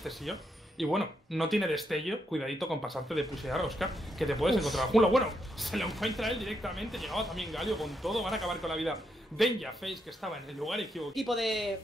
este sillón. Y bueno, no tiene destello. Cuidadito con pasarte de pusear, Oscar, que te puedes encontrar a Jungla. Bueno, se lo encuentra él directamente. Llegaba también Galio con todo. Van a acabar con la vida de Face, que estaba en el lugar equivocado. Equipo de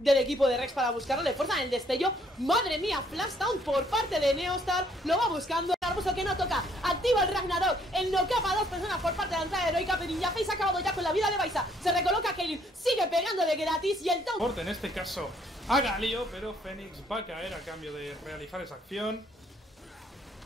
del equipo de Rex para buscarlo, le forzan el destello. Madre mía, Flashdown por parte de Neostar. Lo va buscando, Arbusto que no toca. Activa el Ragnarok, el knockup a dos personas por parte de la entrada heroica Pero Face ha acabado ya con la vida de Baisa. Se recoloca Kaylin, sigue pegándole gratis y el top. En este caso haga lío, pero Fénix va a caer a cambio de realizar esa acción.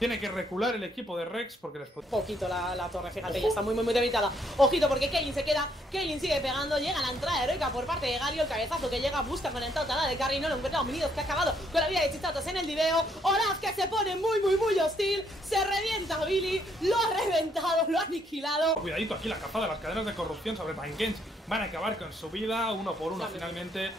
Tiene que recular el equipo de Rex porque les puede... Poquito la, la torre, fíjate, ya está muy muy muy debilitada. Ojito porque Kaylin se queda, Kaylin sigue pegando Llega la entrada heroica por parte de Galio El cabezazo que llega, busca con el Tautana de Carry No lo encuentra Dominidos que ha acabado con la vida de Chichatos en el video. Olaf que se pone muy muy muy hostil Se revienta a Billy, lo ha reventado, lo ha aniquilado. Cuidadito aquí la cazada, las cadenas de corrupción sobre Tankens Van a acabar con su vida, uno por uno finalmente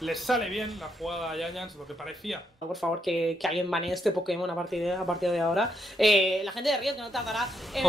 Les sale bien la jugada a Giants, lo que parecía Por favor que, que alguien banee este Pokémon a partir de, a partir de ahora eh, la gente de Riot que no tardará en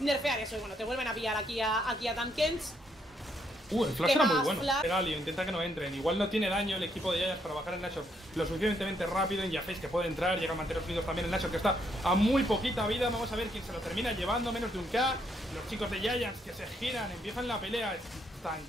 nerfear eso. Y bueno, te vuelven a pillar aquí a, aquí a Tankens. Uh, el flash era muy bueno. Galio intenta que no entren. Igual no tiene daño el equipo de Yayas para bajar el Nashor lo suficientemente rápido. En Face que puede entrar. Llega a mantener unidos también el Nashor que está a muy poquita vida. Vamos a ver quién se lo termina llevando. Menos de un K. Los chicos de Giants que se giran, empiezan la pelea.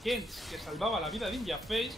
Que salvaba la vida de Face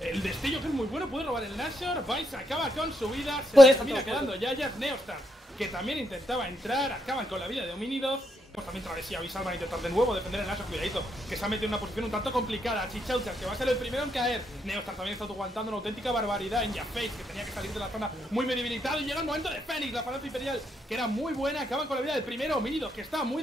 El destello que es muy bueno, puede robar el Nashor. Vice acaba con su vida. Se termina quedando Yayas. Neostar que también intentaba entrar, acaban con la vida de Homínidos. Pues también Travesía Avisal va a intentar de nuevo defender el Nashor, cuidadito, que se ha metido en una posición un tanto complicada. Chichauchas, que va a ser el primero en caer. Neostar también está aguantando una auténtica barbaridad en Jaface, que tenía que salir de la zona muy debilitado. Y llega el momento de Fénix, la falanza imperial, que era muy buena. Acaban con la vida del primero, Homínidos, que está muy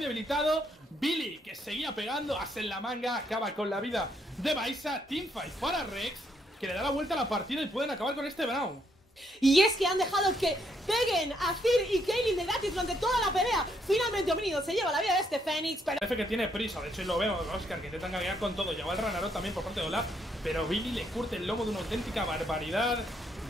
debilitado. Billy, que seguía pegando, hace la manga, acaba con la vida de Baisa. Teamfight para Rex, que le da la vuelta a la partida y pueden acabar con este Brown. Y es que han dejado que peguen a Cir y Kaylin de gratis durante toda la pelea. Finalmente Omnido se lleva la vida de este Fénix, pero... Que tiene prisa, de hecho lo vemos, Oscar, que intentan gaguear con todo. Lleva el Ranaro también por parte de Olaf, pero Billy le curte el lomo de una auténtica barbaridad.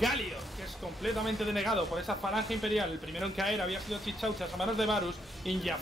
Galio, que es completamente denegado por esa falange imperial. El primero en caer había sido Chichauchas a manos de Varus.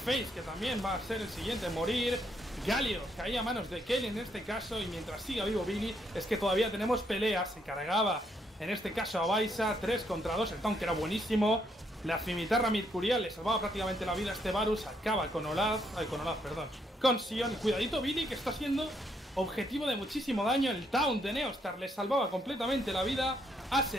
Face, que también va a ser el siguiente en morir. Galio caía a manos de Kelly en este caso. Y mientras siga vivo Billy, es que todavía tenemos peleas. Se cargaba en este caso a Baisa, 3 contra 2, el tanque era buenísimo. La cimitarra mercurial le salvaba prácticamente la vida a este Varus, acaba con Olaf, ay, con Olaf, perdón, con Sion. Y cuidadito Billy, que está siendo objetivo de muchísimo daño. El Town de Neostar le salvaba completamente la vida. Hace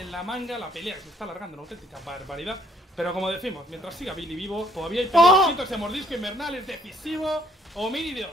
en la manga, la pelea que se está alargando una auténtica barbaridad. Pero como decimos, mientras siga Billy vivo, todavía hay pedacitos ¡Oh! de mordisco invernal, es decisivo. Homínido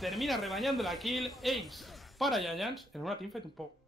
termina rebañando la kill. Ace para Giants en una teamfight un poco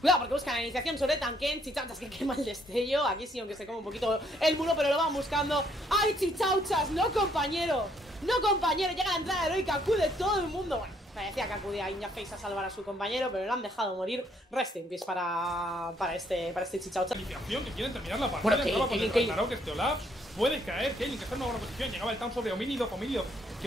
Cuidado porque buscan la iniciación sobre Tanken Chichauchas que quema el destello. Aquí sí, aunque se come un poquito el muro Pero lo van buscando. ¡Ay, Chichauchas! ¡No, compañero! ¡No, compañero! Llega la entrada heroica Acude todo el mundo. Bueno, parecía que acudía a Face a salvar a su compañero Pero lo han dejado morir. Rest in peace para, para este, para este Chichaucha Iniciación que quieren terminar la partida. Bueno, que, que, que, este Olaf Puede caer, Kaelin que está en una buena posición Llegaba el town sobre Homínido, Homínido que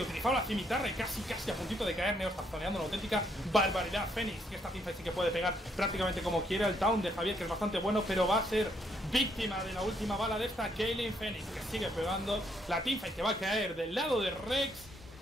utilizaba la cimitarra y casi casi a puntito de caer Neo está una auténtica barbaridad Fénix, que esta teamfight sí que puede pegar prácticamente como quiera El town de Javier que es bastante bueno Pero va a ser víctima de la última bala de esta Kaelin Fénix que sigue pegando La teamfight que va a caer del lado de Rex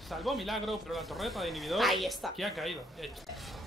Salvó Milagro, pero la torreta de inhibidor Ahí está. que ha caído.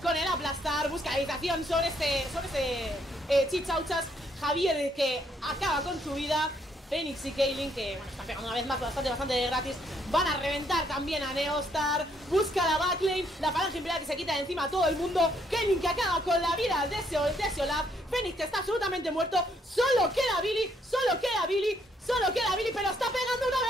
Con el aplastar, busca habitación sobre este, sobre este eh, Chichauchas. Javier que acaba con su vida. Phoenix y Kaylin, que bueno, está pegando una vez más bastante, bastante gratis, van a reventar también a Neostar. Busca la backlane, la falange imperial que se quita de encima a todo el mundo. Kaylin que acaba con la vida de Olaf. Phoenix que está absolutamente muerto. Solo queda Billy, solo queda Billy, solo queda Billy, pero está pegando una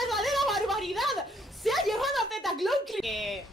verdadera barbaridad. Se ha llevado a Zetaclon que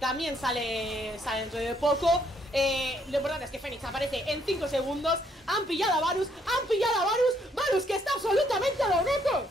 también sale, sale dentro de poco. Eh, lo importante es que Fénix aparece en 5 segundos. Han pillado a Varus, han pillado a Varus. Varus que está absolutamente a lo neto.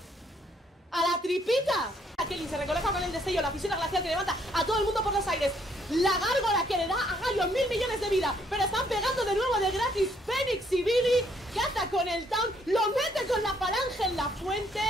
A la tripita. Kelly se recolecta con el destello, la fisión glacial que levanta a todo el mundo por los aires. La gárgola que le da a Galio mil millones de vida. Pero están pegando de nuevo de gratis. Fénix y Billy. Caza con el town. Lo mete con la falange en la fuente.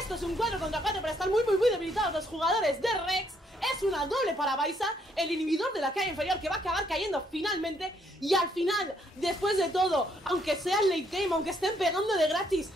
Esto es un 4 contra 4, pero están muy, muy, muy debilitados los jugadores de Rex. Es una doble para Baisa, el inhibidor de la calle inferior que va a acabar cayendo finalmente. Y al final, después de todo, aunque sea el late game, aunque estén pegando de gratis,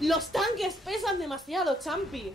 los tanques pesan demasiado, Champi.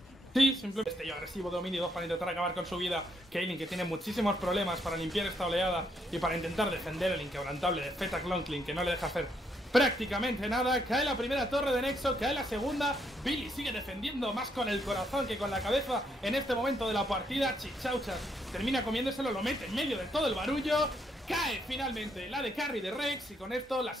Sí, simplemente este agresivo de Omni 2 para intentar acabar con su vida. Kaylin que tiene muchísimos problemas para limpiar esta oleada y para intentar defender el inquebrantable de Feta Clonkling que no le deja hacer prácticamente nada. Cae la primera torre de Nexo, cae la segunda. Billy sigue defendiendo más con el corazón que con la cabeza en este momento de la partida. Chichauchas termina comiéndoselo, lo mete en medio de todo el barullo. Cae finalmente la de carry de Rex y con esto las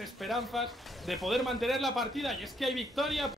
esperanzas de poder mantener la partida. Y es que hay victoria.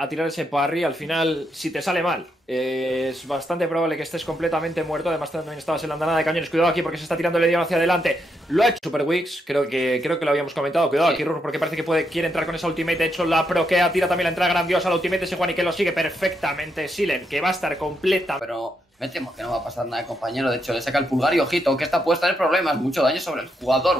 A tirar ese parry, al final, si te sale mal, es bastante probable que estés completamente muerto. Además, también estabas en la andanada de cañones. Cuidado aquí porque se está tirando el hacia adelante. Lo ha hecho Super Wix, creo que, creo que lo habíamos comentado. Cuidado aquí, Rur, porque parece que puede, quiere entrar con esa ultimate. De hecho, la proquea, tira también la entrada grandiosa. La ultimate ese Juan y que lo sigue perfectamente. Silen, que va a estar completa. Pero me temo que no va a pasar nada, compañero. De hecho, le saca el pulgar y ojito, que esta puede tener problemas. Mucho daño sobre el jugador.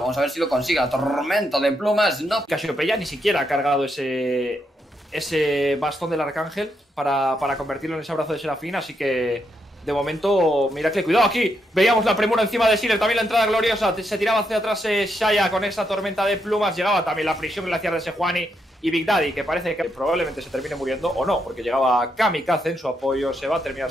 Vamos a ver si lo consigue. Tormento de plumas, no. Cassiopeia ni siquiera ha cargado ese ese bastón del arcángel para, convertirlo en ese abrazo de Serafín, así que de momento, mira que cuidado aquí, veíamos la premura encima de Siler, también la entrada gloriosa, se tiraba hacia atrás eh, Shaya con esa tormenta de plumas, llegaba también la prisión glaciar de Sejuani y Big Daddy, que parece que probablemente se termine muriendo, o no, porque llegaba Kamikaze en su apoyo, se va a terminar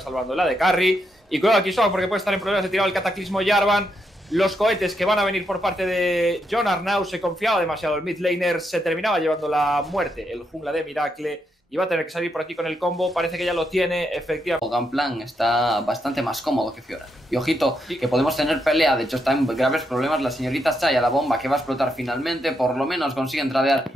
salvando la de Carry, y cuidado aquí solo porque puede estar en problemas de tirar el cataclismo Jarvan, los cohetes que van a venir por parte de John Arnau. Se confiaba demasiado el mid laner, se terminaba llevando la muerte. El jungla de Miracle iba a tener que salir por aquí con el combo. Parece que ya lo tiene, efectivamente. Plan está bastante más cómodo que Fiora. Y ojito, que podemos tener pelea. De hecho, está en graves problemas la señorita Chaya, la bomba que va a explotar finalmente. Por lo menos consigue entradear.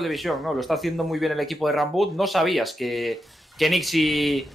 División, ¿no? Lo está haciendo muy bien el equipo de Rambut. No sabías que, que Nixie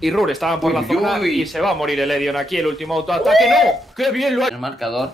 y Rur estaban por la zona y se va a morir el Edion aquí, el último autoataque. ¡No! ¡Qué bien lo ha El marcador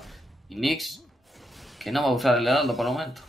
y Nix, que no va a usar el heraldo por el momento.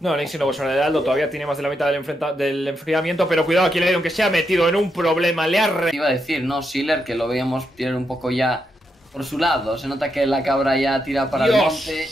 No, Nix no va a usar el heraldo, todavía tiene más de la mitad del, del enfriamiento, pero cuidado aquí el Edion que se ha metido en un problema, le ha... Re Iba a decir, no, Sealer, que lo veíamos tirar un poco ya por su lado, se nota que la cabra ya tira para el monte.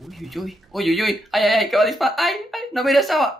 Uy, uy, uy, uy, uy, uy, ay, ay, ay, que va a disparar, ay, ay, no mires esa.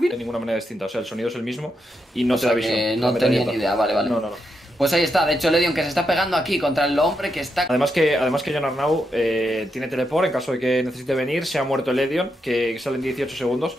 De ninguna manera distinta, o sea, el sonido es el mismo y no te da visión. no tenía ni idea, vale, vale. No, no, no. Pues ahí está, de hecho Ledion que se está pegando aquí contra el hombre que está... Además que, además que John Arnau eh, tiene teleport en caso de que necesite venir, se ha muerto el Ledion, que sale en 18 segundos.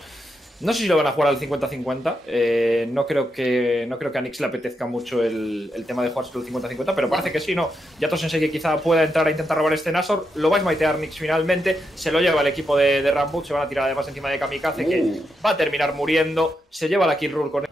No sé si lo van a jugar al 50-50. Eh, no, creo que, no creo que a Nix le apetezca mucho el, tema de jugar al 50-50, pero parece que sí, ¿no? Yato Sensei que quizá pueda entrar a intentar robar este Nashor. Lo va a maitear Nix finalmente. Se lo lleva el equipo de, de Rambut. Se van a tirar además encima de Kamikaze, que uh. va a terminar muriendo. Se lleva la kill rule con él.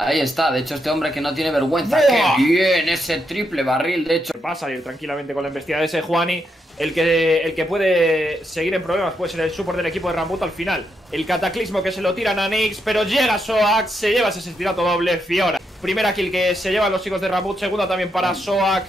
Ahí está, de hecho este hombre que no tiene vergüenza. ¡Qué bien! Ese triple barril, de hecho. Va a salir tranquilamente con la embestida de ese Juani. El que, el que puede seguir en problemas puede ser el support del equipo de Rambut al final. El cataclismo que se lo tiran a Nix, pero llega Soak, se lleva ese tirato doble, Fiora. Primera kill que se llevan los chicos de Rambut, segunda también para Soak.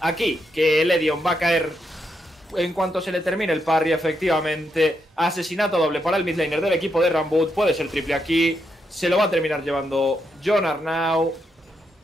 Aquí, que Ledion va a caer en cuanto se le termine el parry, efectivamente. Asesinato doble para el midlaner del equipo de Rambut, puede ser triple aquí. Se lo va a terminar llevando John Arnau.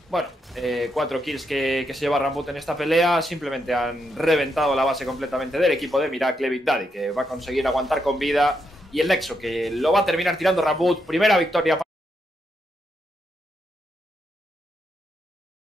Bueno, eh, cuatro kills que, se lleva Rambut en esta pelea. Simplemente han reventado la base completamente del equipo de Miracle Big que va a conseguir aguantar con vida. Y el Nexo, que lo va a terminar tirando Rambut. Primera victoria